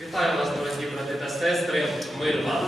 Вітаю вас, дорогі брати та сестри, мир вам.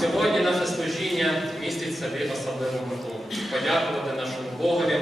Сьогодні наше служіння містить собі особливу мету. Подякувати нашому Богові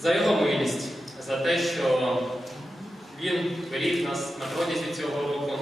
за його милість, за те, що Він беріг нас на протязі цього року,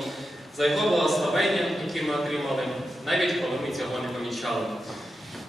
за його благословення, які ми отримали, навіть коли ми цього не помічали.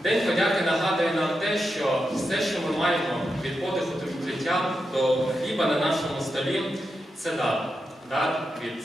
День подяки нагадує нам те, що все, що ми маємо від подиху до життя до хліба на нашому столі, це дар. Дар від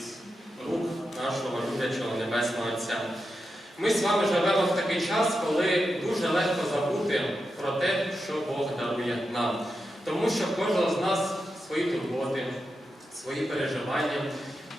рук нашого люблячого Небесного Отця. Ми з вами живемо в такий час, коли дуже легко забути про те, що Бог дарує нам. Тому що кожного з нас свої турботи, свої переживання,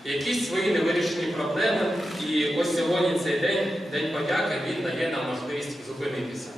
якісь свої невирішені проблеми. І ось сьогодні цей день, День подяки, він дає нам можливість зупинитися.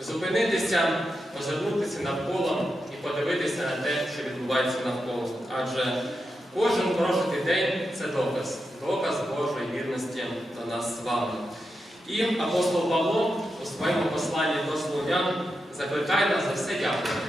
Зупинитися, озирнутися навколо і подивитися на те, що відбувається навколо. Адже кожен прожитий день це доказ, доказ Божої вірності до нас з вами. І апостол Павло у своєму посланні до слов'ян закликає нас за все дякувати,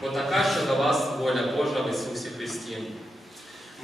бо така, що до вас воля Божа в Ісусі Христі.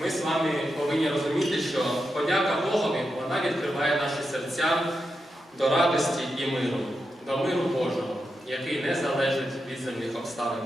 Ми з вами повинні розуміти, що подяка Богові вона відкриває наші серця до радості і миру, до миру Божого, який не залежить від земних обставин.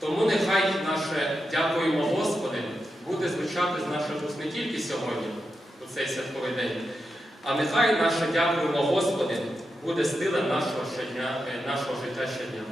Тому нехай наше дякуємо Господи буде звучати з наших уст не тільки сьогодні, у цей святковий день, а нехай наше дякуємо Господи буде стилем нашого щодня, е, нашого життя щодня.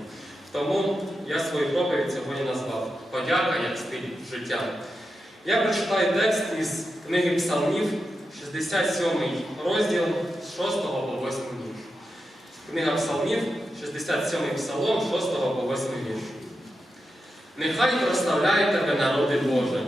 Тому я свою проповідь сьогодні назвав Подяка як стиль життя. Я прочитаю текст із книги Псалмів, 67 розділ з 6 по 8 вірш. Книга Псалмів, 67 псалом, 6 по 8 вірш. Нехай прославляє тебе, народи Боже,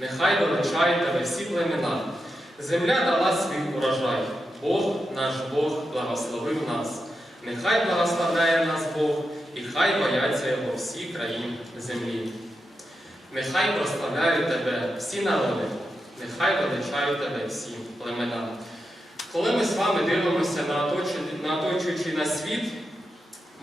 нехай величає тебе всі племена. Земля дала свій урожай, Бог наш Бог благословив нас. Нехай благословляє нас Бог, і хай бояться його всі країни землі. Нехай прославляють тебе всі народи, нехай величають тебе всі племена. Коли ми з вами дивимося на оточуючий, на світ,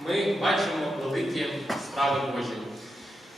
ми бачимо великі справи Божі.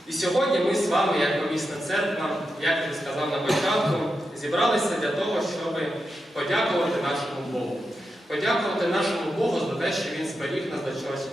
І сьогодні ми з вами, як помісна церква, сказав на початку, зібралися для того, щоб подякувати нашому Богу. Подякувати нашому Богу за те, що Він зберіг нас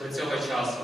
до цього, часу.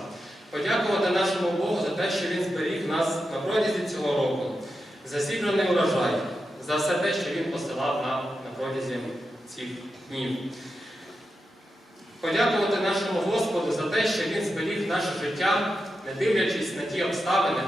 Подякувати нашому Богу за те, що Він зберіг нас на протязі цього року, за зібраний урожай, за все те, що Він посилав нам на протязі цих днів. Подякувати нашому Господу за те, що Він зберіг наше життя, не дивлячись на ті обставини,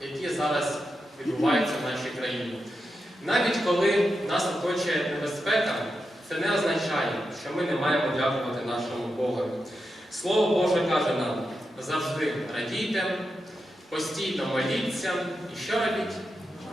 які зараз відбуваються в нашій країні. Навіть коли нас оточує небезпека, це не означає, що ми не маємо дякувати нашому Богові. Слово Боже каже нам, завжди радійте, постійно моліться, і що робіть?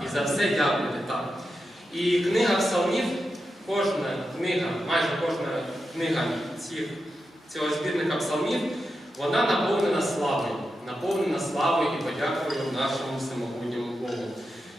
І за все дякуйте. Так. І книга псалмів, кожна книга, майже кожна книга цих, цього збірника псалмів, вона наповнена славою, наповнена славою і подякою нашому всемогутньому Богу.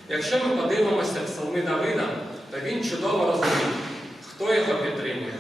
Якщо ми подивимося псалми Давида, то він чудово розуміє, хто його підтримує,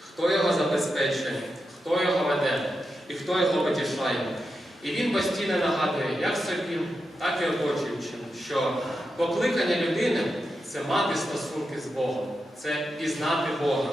хто його забезпечує, хто його веде і хто його потішає. І він постійно нагадує як собі, так і оточуючим, що покликання людини це мати стосунки з Богом, це пізнати Бога.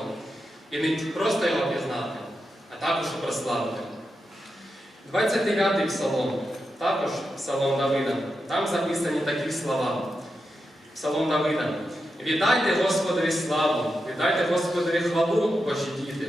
І не просто його пізнати, а також прославити. 29-й псалом, також псалом Давида. Там записані такі слова. Псалом Давида. Віддайте Господові славу, віддайте Господові хвалу, Божі діти.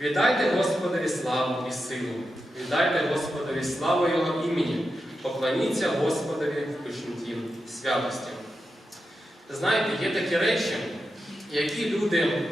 Віддайте Господові славу і силу, віддайте Господові славу Його імені, поклоніться Господові в пишноті святості. Знаєте, є такі речі, які люди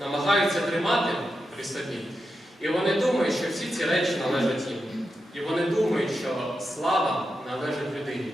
намагаються тримати при собі, і вони думають, що всі ці речі належать їм. І вони думають, що слава належить людині.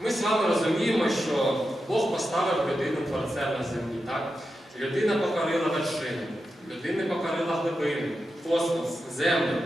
Ми з вами розуміємо, що Бог поставив людину творцем на землі. Так? Людина покорила вершини, людина покорила глибини, космос, землю.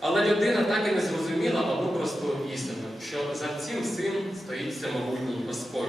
Але людина так і не зрозуміла одну просту істину, що за цим всім стоїть всемогутній Господь.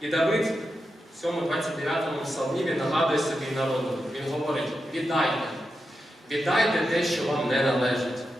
І Давид в цьому 29-му псалмі нагадує собі народу. Він говорить: віддайте, віддайте те, що вам не належить.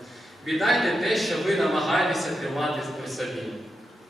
Віддайте те, що ви намагаєтеся тримати при собі.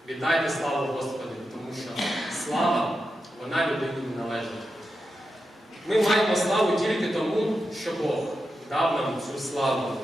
Віддайте славу Господу, тому що слава вона людині не належить. Ми маємо славу тільки тому, що Бог дав нам цю славу,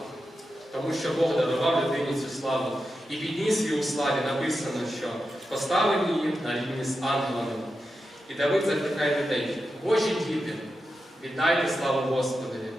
тому що Бог дарував людині цю славу. І підніс її у славі написано, що поставив її на рівні з ангелами. І Давид закликає людей, Божі діти, віддайте славу Господові,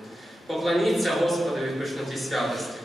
поклоніться Господові в пишноті святості.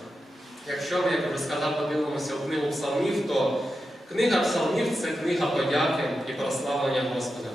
Якщо ми, як вже сказав, подивимося в книгу псалмів, то книга псалмів це книга подяки і прославлення Господа.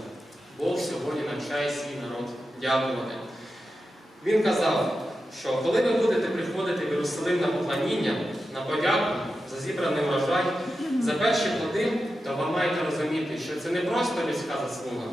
Бог сьогодні навчає свій народ дякувати. Він казав, що коли ви будете приходити в Єрусалим на поклоніння, на подяку за зібраний врожай, за перші плоди, то ви маєте розуміти, що це не просто людська заслуга,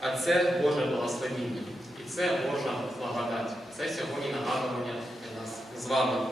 а це Боже благословіння. І це Божа благодать. Це сьогодні нагадування для нас з вами.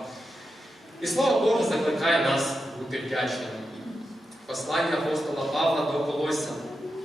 І слово Боже закликає нас бути вдячними. Послання апостола Павла до Колосян,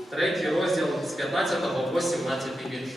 3 розділ з 15 по 17 вірш.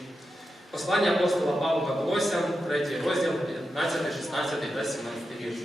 Послання апостола Павла до Колосян, 3 розділ, 15, 16 та 17 вірш.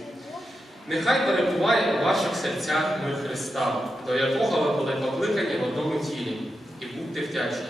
Нехай перебуває у ваших серцях мир Христа, до якого ви були покликані в одному тілі, і будьте вдячні.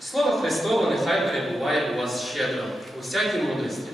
Слово Христове нехай перебуває у вас щедро, у всякій мудрості.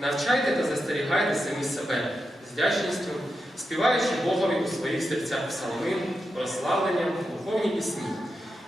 Навчайте та застерігайте самі себе вдячністю, співаючи Богові у своїх серцях псалми, прославлення, духовні пісні.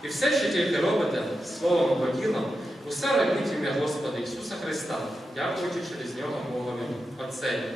І все, що тільки робите словом або ділом, усе робіть ім'я Господа Ісуса Христа, дякуючи через нього Богові Отцеві.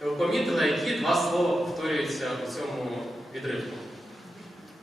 Ви помітили, які два слова повторюються у цьому відривку?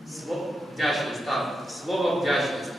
Слово вдячність, так, слово вдячність.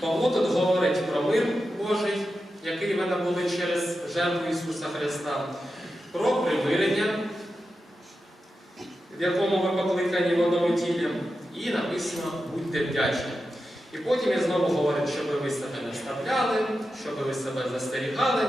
Павло тут говорить про мир Божий, який ви набули через жертву Ісуса Христа, про примирення, в якому ви покликані в одному тілі, і написано будьте вдячні. І потім він знову говорить, щоб ви себе не вставляли, щоб ви себе застерігали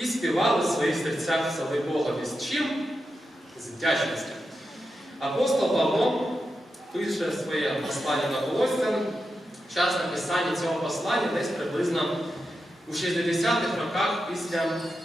і співали в своїх серцях псали Богові. З чим? З вдячністю. Апостол Павло пише своє послання на Колосян. Час написання цього послання десь приблизно у 60-х роках після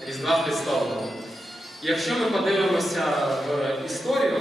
Різдва Христового. Якщо ми подивимося в історію,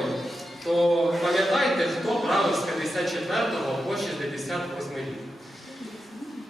то пам'ятайте, хто правив з 54 по 68 рік.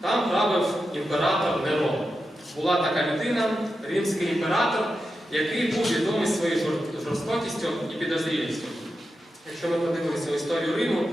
Там правив імператор Нерон. Була така людина, римський імператор, який був відомий своєю жорстокістю і підозрілістю. Якщо ми подивимося в історію Риму,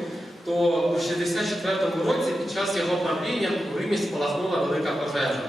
то у 64-му році під час його правління у Римі спалахнула велика пожежа.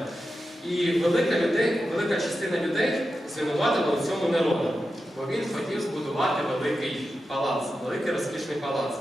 І велика, людей, велика частина людей звинуватила у цьому Нерона, бо він хотів збудувати великий палац, великий розкішний палац.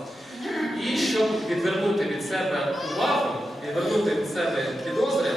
І щоб відвернути від себе увагу, відвернути від себе підозри,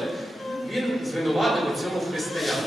він звинуватив у цьому християн.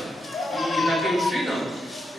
І таким чином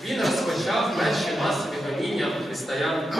він розпочав перші масові гоніння християн.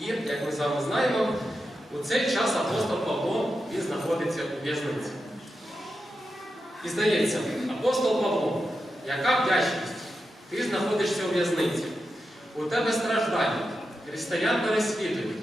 І, як ми з вами знаємо, у цей час апостол Павло він знаходиться у в'язниці. І здається, апостол Павло, яка вдячність? Ти знаходишся у в'язниці, у тебе страждання, християн переслідують.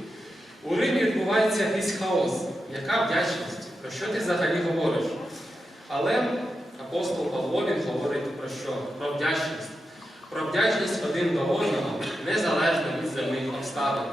У Римі відбувається якийсь хаос. Яка вдячність? Про що ти взагалі говориш? Але апостол Павло він говорить про що? Про вдячність. Про вдячність один до одного, незалежно від земних обставин.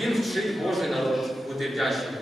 Він вчить Божий народ бути вдячним.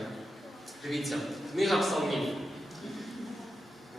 Дивіться, книга псалмів.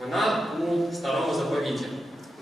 Вона у старому заповіті.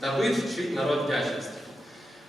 Давид вчить народ вдячності.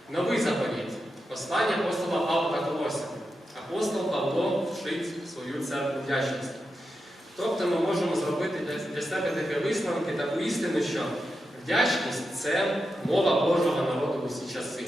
Новий заповіт. Послання апостола Павла Колося. Апостол Павло вчить свою церкву вдячності. Тобто ми можемо зробити для, себе таке висновки, таку істину, що вдячність це мова Божого народу в усі часи.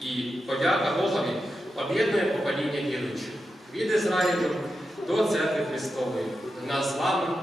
І подяка Богові об'єднує покоління віруючих від Ізраїлю до церкви Христової, нас з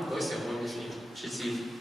до сьогоднішніх часів.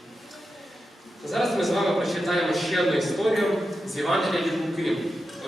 Зараз ми з вами прочитаємо ще одну історію з Євангелія від Луки,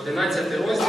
11 розділ.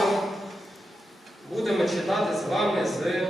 Будемо читати з вами з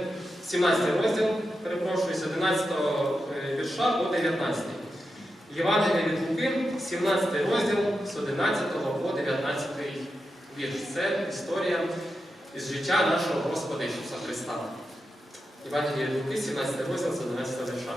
17 розділ, перепрошую, з 11 вірша по 19. Євангелія від Луки, 17 розділ з 11 по 19 вірш. Це історія із життя нашого Господа Ісуса Христа. Євангелія від Луки, 17 розділ з 11 вірша.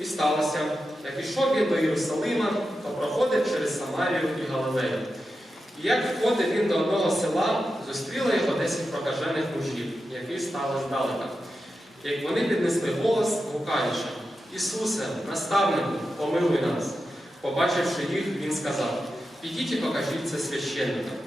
І сталося, як ішов він до Єрусалима, то проходив через Самарію і Галилею. І як входив він до одного села, зустріли його десять прокажених мужів, які стали здалека. як вони піднесли голос, гукаючи, Ісусе, наставнику, помилуй нас. Побачивши їх, він сказав: Підіть і покажіть це священникам.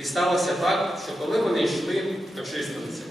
І сталося так, що коли вони йшли, очистилися.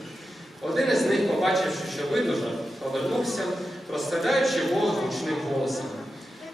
Один із них, побачивши, що видужав, повернувся, розстріляючи Бога гучним голосом.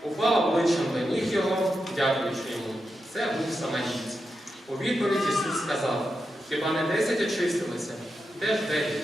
Упав обличчям до ніг його, дякуючи йому. Це був самарієць. У відповідь Ісус сказав: Хіба не десять очистилися? Де ж дев'ять?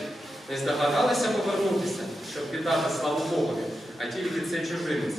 Не здогадалися повернутися, щоб віддати славу Богові, а тільки цей чужинець.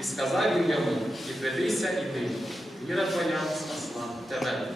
І сказав він йому: Відведися іди, віра твоя спасла тебе.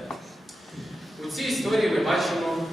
У цій історії ми бачимо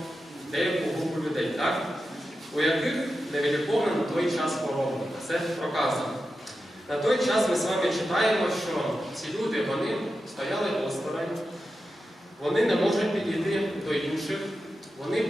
деяку групу людей, так? У яких невиліковна на той час хвороба. Це проказано. На той час ми з вами читаємо, що ці люди вони стояли осторонь, вони не можуть підійти до інших, вони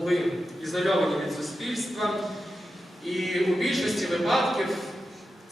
були ізольовані від суспільства, і у більшості випадків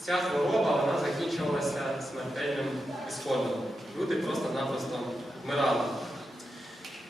ця хвороба вона закінчувалася смертельним ісходом. Люди просто-напросто вмирали.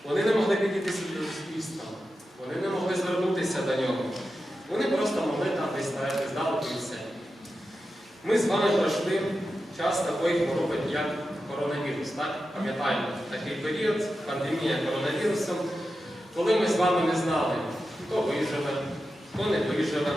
Вони не могли підійти до суспільства, вони не могли звернутися до нього. Вони просто могли там десь здалеку і все. Ми з вами пройшли час такої хвороби, як коронавірус. Так? Пам'ятаємо такий період, пандемія коронавірусом, коли ми з вами не знали, хто виживе, хто не виживе.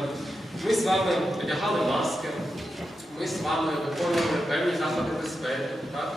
Ми з вами одягали маски, ми з вами виконували певні заходи безпеки. Так?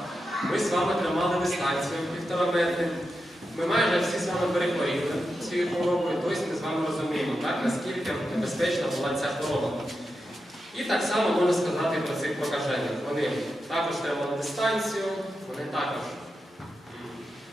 Ми з вами тримали дистанцію півтора метри. Ми майже всі з вами перехворіли цією хворобою, тобто ми з вами розуміємо, так, наскільки небезпечна була ця хвороба. І так само можна сказати про цих прокажених. Вони також тримали дистанцію, вони також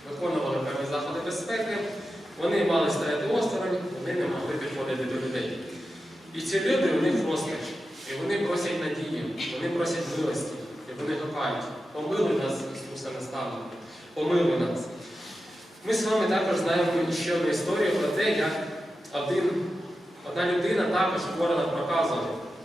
виконували певні заходи безпеки, вони мали стояти осторонь, вони не могли підходити до людей. І ці люди у них розпач, і вони просять надії, вони просять милості, і вони гукають, помилуй нас, Ісуса наставника, помилуй нас. Ми з вами також знаємо ще одну історію про те, як один, одна людина також хвора на проказом.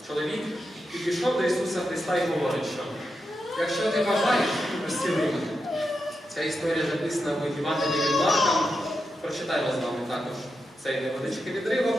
Чоловік підійшов до Ісуса Христа і говорить, що якщо ти бажаєш, розціли мене. Ця історія записана в Євангелії від Марка. Прочитаємо з вами також цей невеличкий відривок,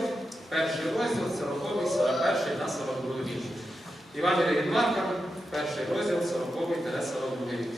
перший розділ, 40, 41 та 42 вірш. Євангелія від Марка, перший розділ, 40 та 42 вірш.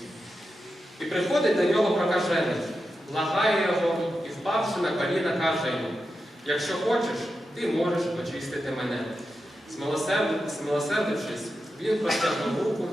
І приходить до нього прокажений, благає його і, впавши на коліна, каже йому, якщо хочеш, ти можеш очистити мене. Змилосердившись, він простягнув руку,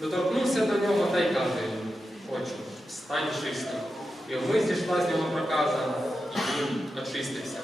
доторкнувся до нього та й каже йому, хочу, стань чистим. І вмить зійшла з нього проказа, і він очистився.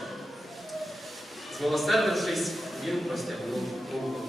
Змилосердившись, він простягнув руку.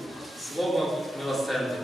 Слово милосердя.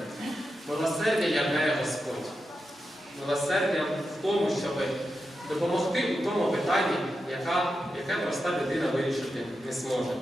Милосердя являє Господь. Милосердя в тому, щоб допомогти у тому питанні, яка, яке проста людина вирішити не зможе.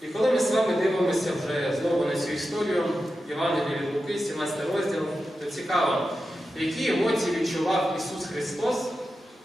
І коли ми з вами дивимося вже знову на цю історію Євангелія від Луки, 17 розділ, то цікаво, які емоції відчував Ісус Христос,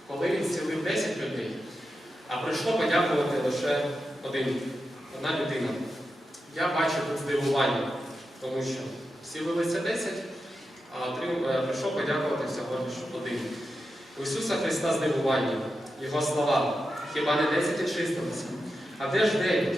коли Він зцілив 10 людей, а прийшло подякувати лише один, одна людина. Я бачу тут здивування, тому що зцілилися 10, а е, прийшов подякувати всього лише один. У Ісуса Христа здивування, Його слова, хіба не 10 очистилися? А де ж 9?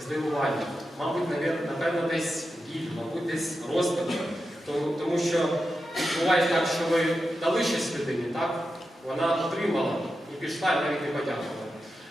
Здивування. Мабуть, напевно, десь біль, мабуть, десь розпач. Тому, тому що буває так, що ви дали щось людині, так? Вона отримала і пішла, і навіть не подякувала.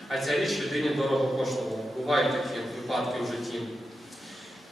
А ця річ людині дорого коштувала. Бувають такі випадки в житті.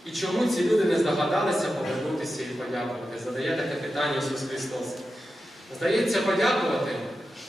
І чому ці люди не здогадалися повернутися і подякувати? Задає таке питання Ісус Христос. Здається, подякувати,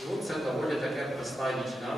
ну це доволі таке проста річ. Да?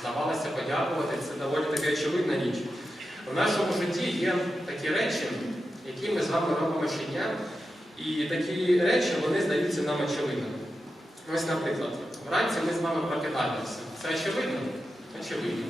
Здавалося, подякувати це доволі таке очевидна річ. У нашому житті є такі речі, які ми з вами робимо щодня, і такі речі вони здаються нам очевидними. Ось, наприклад, вранці ми з вами прокидаємося. Це очевидно? Очевидно.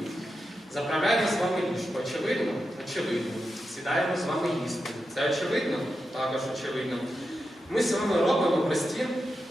Заправляємо з вами ліжко. Очевидно? Очевидно. Сідаємо з вами їсти. Це очевидно? Також очевидно. Ми з вами робимо прості,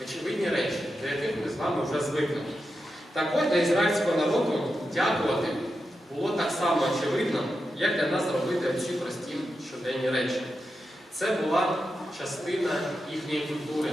очевидні речі, до яких ми з вами вже звикли. Так от для ізраїльського народу дякувати було так само очевидно, як для нас робити ці прості щоденні речі. Це була частина їхньої культури,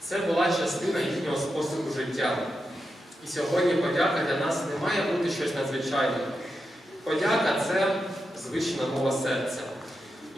це була частина їхнього способу життя. І сьогодні подяка для нас не має бути щось надзвичайне. Подяка це звична мова серця.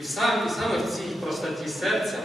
І саме в цій простоті серця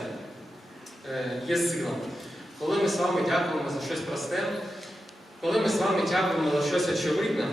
е, є сила. Коли ми з вами дякуємо за щось просте, коли ми з вами дякуємо за щось очевидне,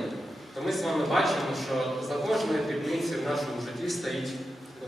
то ми з вами бачимо, що за кожною дрібницею в нашому житті стоїть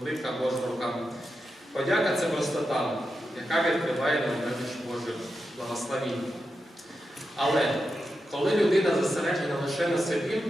велика Божа рука. Подяка це простота, яка відкриває нам безліч Божих благословінь. Але коли людина зосереджена лише на собі,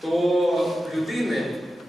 то людини,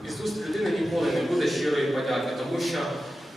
із уст людини ніколи не буде щирої подяки, тому що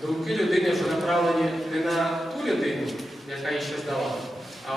думки людини вже направлені не на ту людину, яка їй щось дала, а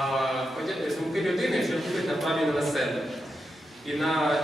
подя- людини вже будуть направлені на себе і на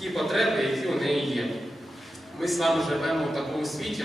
ті потреби, які у неї є. Ми з вами живемо в такому світі,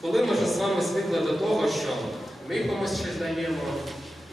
коли ми вже з вами звикли до того, що ми комусь щось даємо,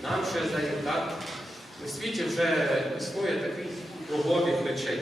нам щось дають, так? У світі вже існує такий кругообіг речей.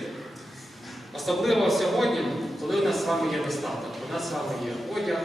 Особливо сьогодні, коли у нас з вами є достаток. У нас з вами є одяг,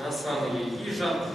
у нас з вами є їжа,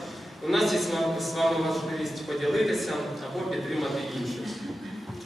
у нас є з вами- можливість поділитися або підтримати інших.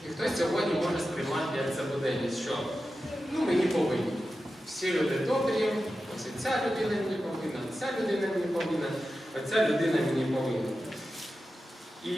І хтось сьогодні може сприймати як це буденність, що ну мені повинні. Всі люди добрі, ось ця людина мені повинна, ця людина мені повинна, а ця людина мені повинна. І,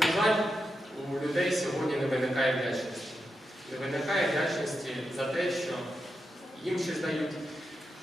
на жаль, у людей сьогодні не виникає вдячності. Не виникає вдячності за те, що їм щось дають.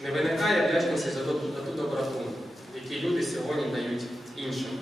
Не виникає вдячності за ту, доброту, які люди сьогодні дають іншим.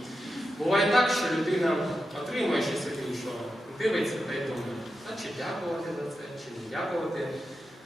Буває так, що людина отримує щось від іншого, дивиться та й думає, а чи дякувати за це, чи не дякувати,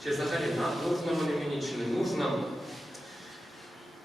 чи взагалі нужно вони мені, чи не нужно.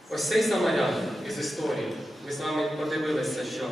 Ось цей самарян із історії, ми з вами подивилися, що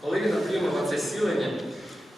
коли він отримав це сілення,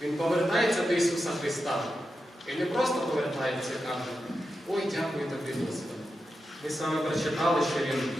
він повертається до Ісуса Христа. І не просто повертається і каже, ой, дякую тобі, Господи. Ми з вами прочитали, що він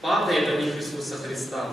падає до ніг Ісуса Христа,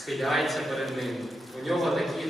схиляється перед Ним. У нього такі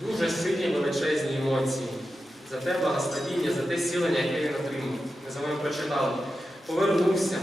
дуже сильні величезні емоції за те благословіння, за те сілення, яке він отримав. Ми з вами прочитали. Повернувся,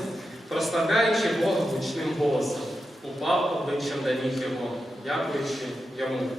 прославляючи Бога гучним голосом, упав обличчям до ніг Його, дякуючи йому.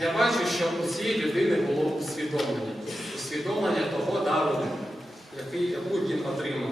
Я бачу, що у цієї людини було усвідомлення, усвідомлення того дару, який, яку він отримав,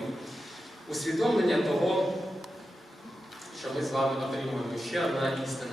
усвідомлення того, що ми з вами отримуємо. Ще одна істина.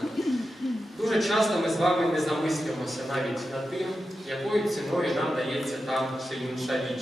Дуже часто ми з вами не замислюємося навіть над тим, якою ціною нам дається там чи інша річ.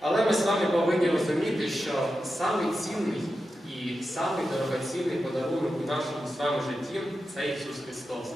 Але ми з вами повинні розуміти, що самий цінний і самий дорогоцінний подарунок у нашому з вами житті це Ісус Христос.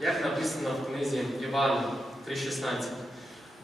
Як написано в книзі Івана 3,16.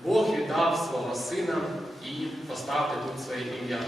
Бог віддав свого Сина і поставте тут своє ім'я,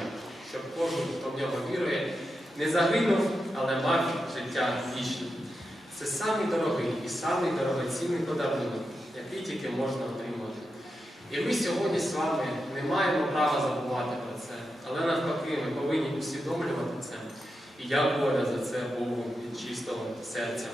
щоб кожен, хто в нього вірує, не загинув, але мав життя вічне. Це самий дорогий і самий дорогоцінний подарунок, який тільки можна отримати. І ми сьогодні з вами не маємо права забувати про це, але навпаки, ми повинні усвідомлювати це. І я воля за це Богу від чистого серця.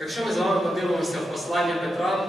Якщо ми з вами подивимося в послання Петра,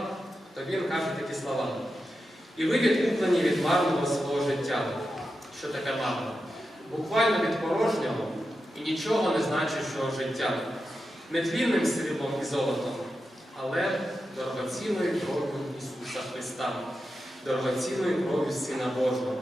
то він каже такі слова. І ви відкуплені від марного свого життя. Що таке марне? Буквально від порожнього і нічого не значущого життя. Нетлінним сріблом і золотом, але дорогоцінною кров'ю Ісуса Христа, дорогоцінною кров'ю Сина Божого.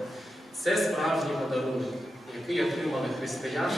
Це справжній подарунок, який отримали християни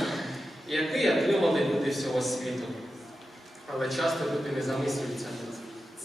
і який отримали люди всього світу. Але часто люди не замислюються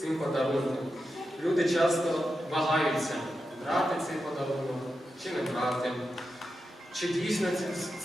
цим подарунком. Люди часто вагаються, брати цей подарунок чи не брати, чи дійсно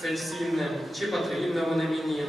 це, цінне, чи потрібне воно мені,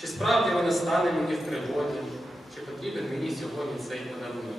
чи справді воно стане мені в пригоді, чи потрібен мені сьогодні цей подарунок.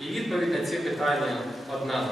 І відповідь на ці питання одна.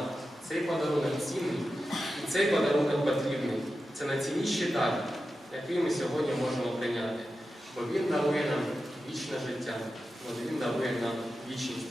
Цей подарунок цінний і цей подарунок потрібний. Це найцінніший дар, який ми сьогодні можемо прийняти. Бо він дарує нам вічне життя, бо він дарує нам вічність.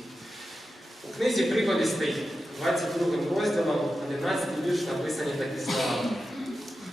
У книзі приповістей 22 розділом, 11 вірш написані такі слова.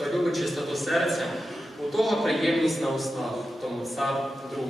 Хто любить чистоту серця, у того приємність на устах, тому цар друг.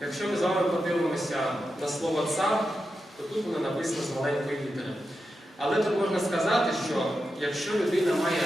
Якщо ми з вами подивимося на слово цар, то тут воно написано з маленької літери. Але тут можна сказати, що якщо людина має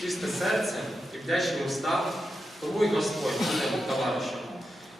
чисте серце і вдячні уста, тому і Господь буде товаришем.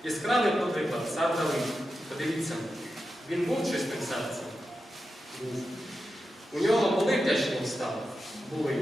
Яскравий, наприклад, цар Давид. Подивіться, він був чистим серцем. Був. У нього були вдячні уста? Були.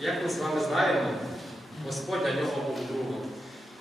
Як ми з вами знаємо, Господь для нього був другом.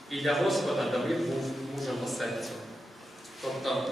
І для Господа Давид був мужем по серцю. Тобто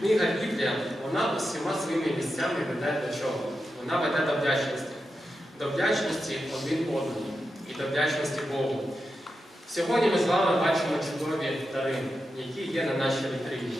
книга Біблія, вона усіма своїми місцями веде до чого? Вона веде до вдячності. До вдячності один одному і до вдячності Богу. Сьогодні ми з вами бачимо чудові дари, які є на нашій вітрині.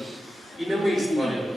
І не ми їх створили.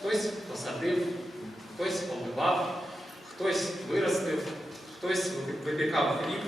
Хтось посадив, хтось обливав, хтось виростив, хтось випікав хліб.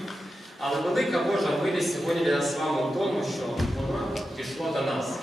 Але велика Божа милість сьогодні для нас з вами в тому, що воно пішло до нас.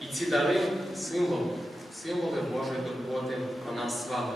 І ці дари символи, символи Божої турботи про нас з вами.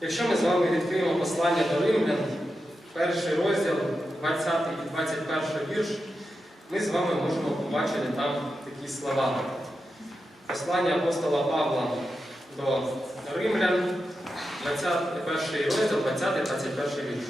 Якщо ми з вами відкриємо послання до Римлян, перший розділ, 20 і 21 вірш, ми з вами можемо побачити там такі слова. Послання апостола Павла до Римлян, 21 розділ, 20-21 вірш.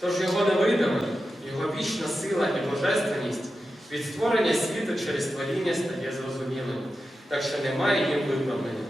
Тож його невидиме, його вічна сила і божественність від створення світу через творіння стає зрозумілим, так що немає їм виправлення.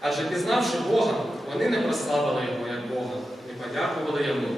Адже пізнавши Бога, вони не прославили Його як Бога, не подякували йому,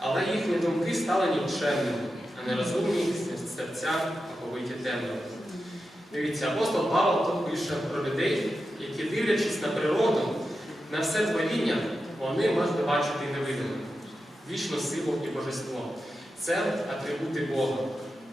але їхні думки стали нікчемними, а нерозумні серця оповиті темрявою. Дивіться, апостол Павло тут пише про людей, які, дивлячись на природу, все творіння, вони можуть бачити невидиме, вічну силу і божество. Це атрибути Бога,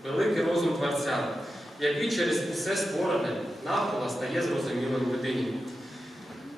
великий розум Творця, який через усе створене навколо стає зрозумілим людині.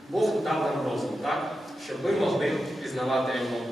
Бог дав нам розум, так? щоб ми могли пізнавати його.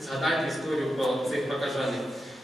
Згадайте історію про цих прокажених.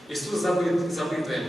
Ісус запитує,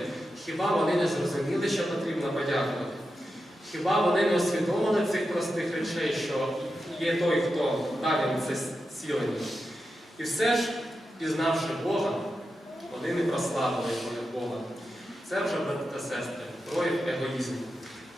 хіба вони не зрозуміли, що потрібно подякувати? Хіба вони не усвідомили цих простих речей, що є той, хто дав їм це зцілення? І все ж, пізнавши Бога, вони не прославили як Бога. Це вже, брати та сестри, прояв егоїзму.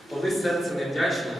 Коли серце не вдячне,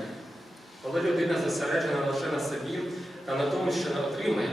коли людина зосереджена лише на собі та на тому, що не отримає,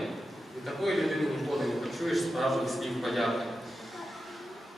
від такої людини ніколи не почуєш справжніх слів подяки.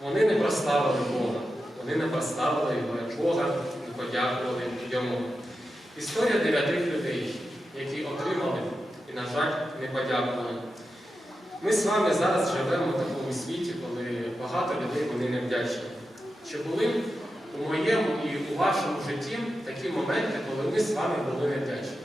Вони не прославили Бога, вони не прославили Його як Бога і подякували йому. Історія дев'ятих людей, які отримали і, на жаль, не подякували. Ми з вами зараз живемо в такому світі, коли багато людей вони не вдячні. Чи були у моєму і у вашому житті такі моменти, коли ми з вами були невдячні?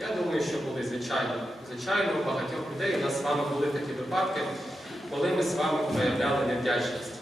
Я думаю, що були, звичайно. Звичайно, у багатьох людей у нас з вами були такі випадки, коли ми з вами проявляли невдячність.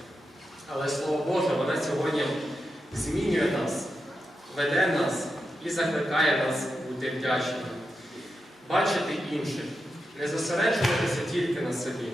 Але Слово Боже, вона сьогодні змінює нас, веде нас і закликає нас бути вдячними, бачити інших, не зосереджуватися тільки на собі,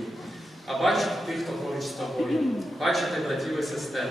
а бачити тих, хто поруч з тобою, бачити братів і сестер.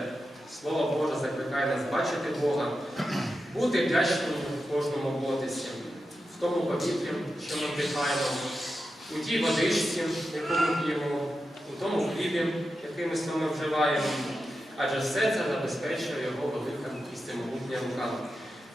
Слово Боже закликає нас бачити Бога, бути вдячними в кожному потисі, в тому повітрі, що ми вдихаємо, у тій водичці, яку ми п'ємо, у тому хлібі, який ми з вами вживаємо, адже все це забезпечує його велика і всемогутня рука.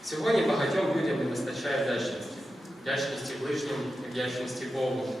Сьогодні багатьом людям не вистачає вдячності, вдячності ближнім і вдячності Богу.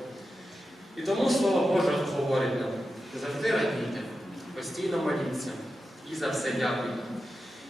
І тому Слово Боже говорить нам, завжди радійте, постійно моліться і за все дякуйте.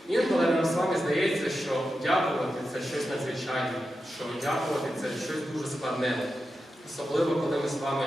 Інколи нам з вами здається, що дякувати це щось надзвичайне, що дякувати це щось дуже складне. Особливо, коли ми з вами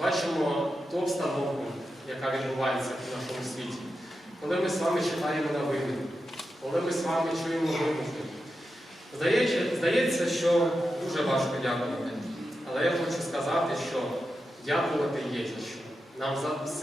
бачимо ту обстановку, яка відбувається в нашому світі. Коли ми з вами читаємо новини, коли ми з вами чуємо вибухи. Здається, що дуже важко дякувати. Але я хочу сказати, що дякувати є за що. Нам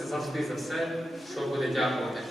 завжди за все, що буде дякувати.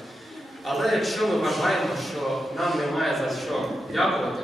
Але якщо ми вважаємо, що нам немає за що дякувати,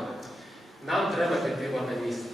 нам треба піти в місце.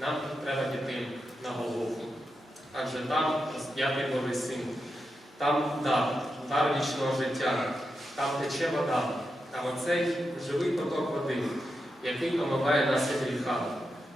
Нам треба піти на Голгофу. Адже там розп'ятий син, там дар, дар вічного життя, там тече вода, там оцей живий поток води, який омиває нас від гріха,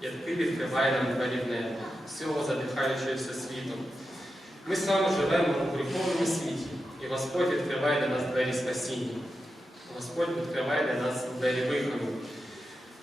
який відкриває нам двері в небо, всього задихаючогося світу. Ми з вами живемо у гріховному світі, і Господь відкриває для нас двері спасіння. Господь відкриває для нас двері виходу.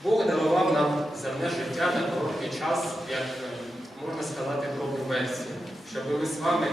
Бог дарував нам земне життя на короткий час, як е, можна сказати, другу версію, щоб ми з вами,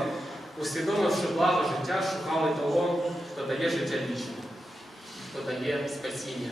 усвідомивши благо життя, шукали того, хто дає життя вічне, хто дає спасіння.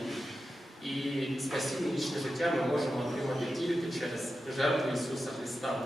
І спасіння вічне життя ми можемо отримати тільки через жертву Ісуса Христа.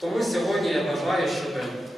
Тому сьогодні я бажаю, щоб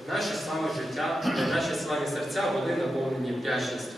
наші з вами життя, наші з вами серця були наповнені вдячністю,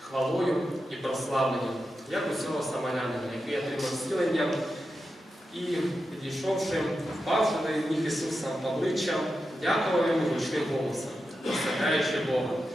хвалою і прославленням, як у цього самарянина, який отримав зцілення і, підійшовши, впавши до ніг Ісуса обличчям, дякував йому гучним голосом, прославляючи Бога.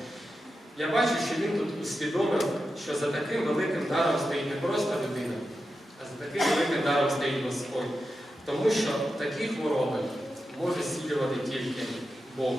Я бачу, що він тут усвідомив, що за таким великим даром стоїть не просто людина, а за таким великим даром стоїть Господь. Тому що такі хвороби може зцілювати тільки Бог.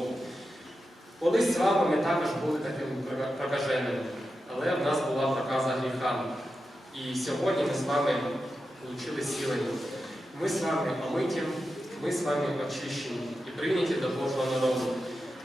Колись з вами ми також були такими прокаженими, але в нас була проказа гріха. І сьогодні ми з вами отримали зцілення. Ми з вами омиті, ми з вами очищені і прийняті до Божого народу.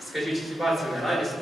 Скажіть, хіба це не радісно?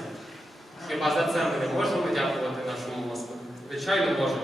Хіба за це ми не можемо дякувати нашому Господу? Звичайно, можемо.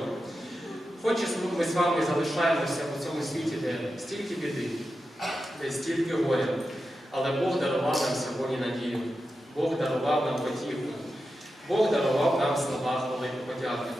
Хоч і ми з вами залишаємося у цьому світі, де стільки біди, де стільки горя, але Бог дарував нам сьогодні надію. Бог дарував нам потіху. Бог дарував нам слова хвали подяки.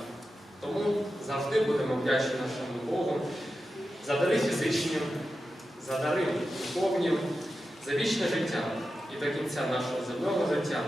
Тому завжди будемо вдячні нашому Богу за дари фізичні, за дари духовні, за вічне життя і до кінця нашого земного життя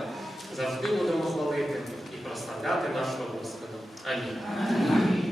завжди будемо хвалити і прославляти нашого Господа. Амінь.